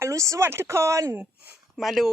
อรุณสวัสดิ์ทุกคน มาดู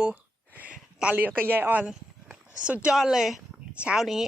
ตาเหลียวกับยายอ่อน สุดยอดเลย เช้านี้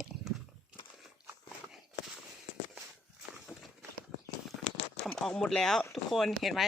ทำออกหมดแล้วทุกคนเห็นไหม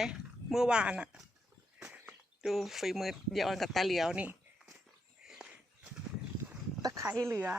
เมื่อวานอะดูฝีมือยายอ่อนกับตาเหลียวนี่ ตะไคร้เหลือ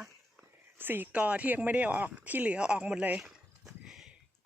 สี่กอที่ยังไม่ได้ออกที่เหลือออกหมดเลย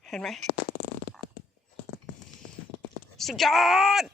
เห็นไหมสุดยอด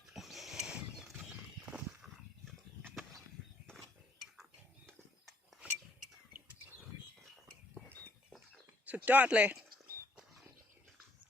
สุดยอดเลย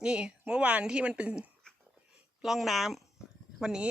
นี่เมื่อวานที่มันเป็นร่องน้ำวันนี้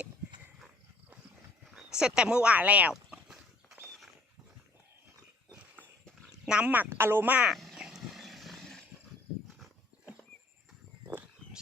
เสร็จแต่เมื่อวานแล้ว น้ำหมักอโรมา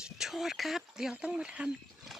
สุดยอดครับ เดี๋ยวต้องมาท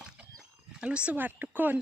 ำอรุณสวัสดิ์ทุกคน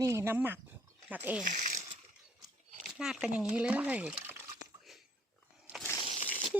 นี่น้ำหมักหมักเองราดกันอย่างนี้เลย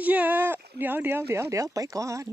เยอะเดี๋ยวเดี๋ยวเดี๋ยวเดี๋ยวไปก่อน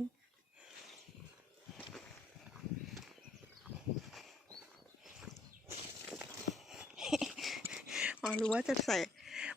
มอรู้ว่าจะใส่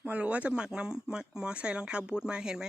มอรู้ว่าจะหมักน้ำหมักหมอใส่รองเท้าบูทมาเห็นไหม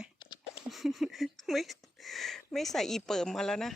ไม่ไม่ใส่อีเปิมมาแล้วนะ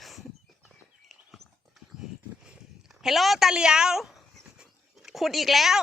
เฮลโลตาเหลียวขุดอีกแล้ว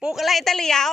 ปลูกอะไรตาเหลียว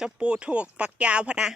จะปูถูกปักยาวพะนะ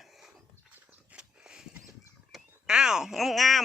อ้าว งาม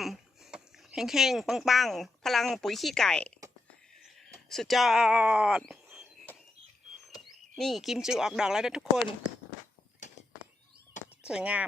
ๆเฮงๆ ปังๆ พลังปุ๋ยขี้ไก่ สุดยอด นี่กิมจูออกดอกแล้วนะทุกคน สวยงาม